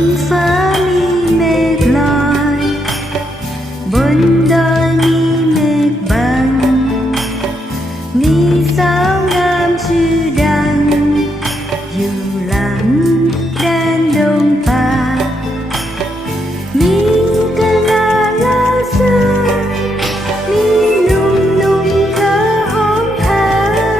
นฟ้า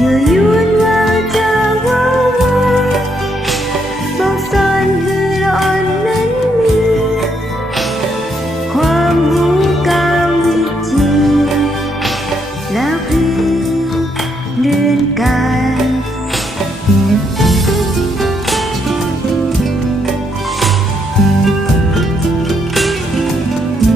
Will you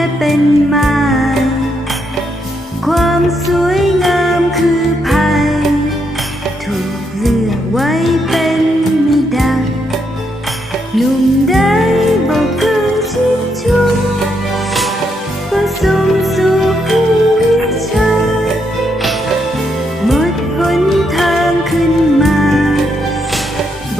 และเป็นม้ความสวยงามคือภัย ถูกเลือกไว้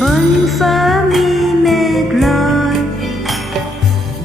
บนฟ้ามีเมฆลอย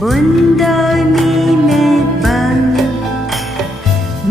บนดอยมีเมฆบัง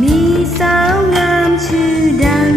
มีสาวงามชื่อดัง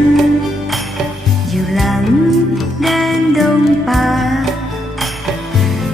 อยู่หลังแดนดงป่า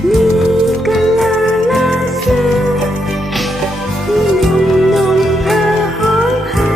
มีกะลาลาซื้มนมนุ่มเธอหอมหา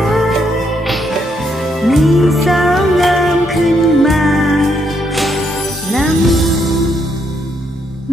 มีสาว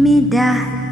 midah